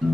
В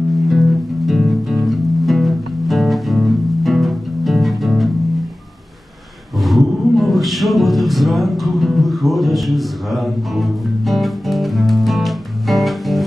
гумових чоботах зранку, виходячи з ганку,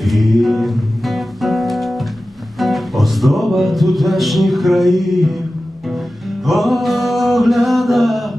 він. Оздоба тутешніх країв, огляда.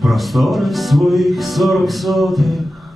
Простори своїх сорок сотих,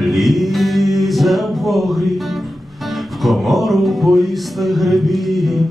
лізе в погріб, комору поїсти грибів,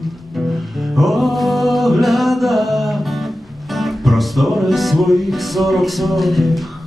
огляда простори своїх сорок сотих,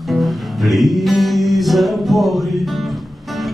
лізе в погріб,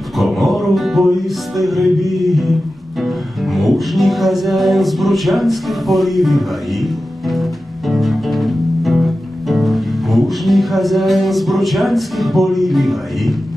в комору поїсти грибів, мужній хазяїн з бручанських полів і гаїв. Мужній хазяїн з бручанських полів і гаїв.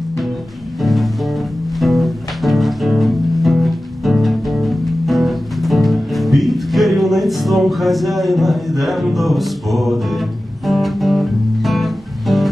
Керівництвом хазяїна йдем до господи.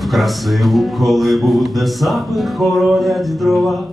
В красиву колибу, де сапи хоронять дрова.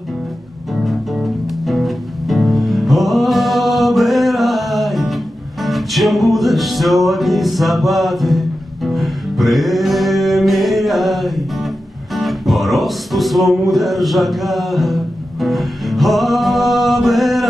Обирай, чим будеш сьогодні сапати, приміряй по росту свому держака. Обирай,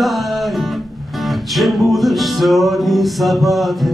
чим будеш сьогодні сапати,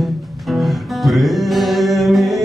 приміряй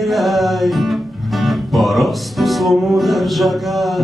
по росту свому держака,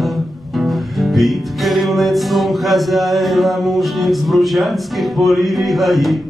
під керівництвом хазяїна мужніх з бручанських полів і гаїв.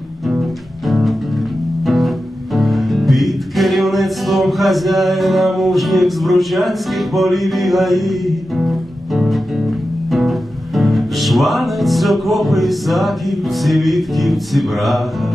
Під керівництвом хазяїна мужніх з бручанських полів і гаїв. Шванець, окопи, Ісаківці, Вітківці, Брага.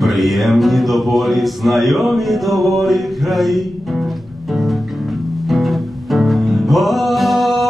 Приємні до болі, знайомі доволі краї.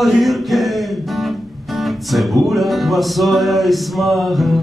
Огірки, цибуля, квасоля і смага,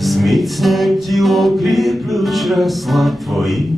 зміцнюють тіло, укріплюють чресла твої.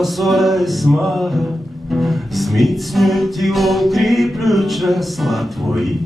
цибуля, квасоля і смага, зміцнюють тіло, укріплюють чресла твої.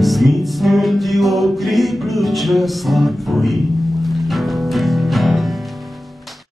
Зміцнюють тіло, укріплюють чресла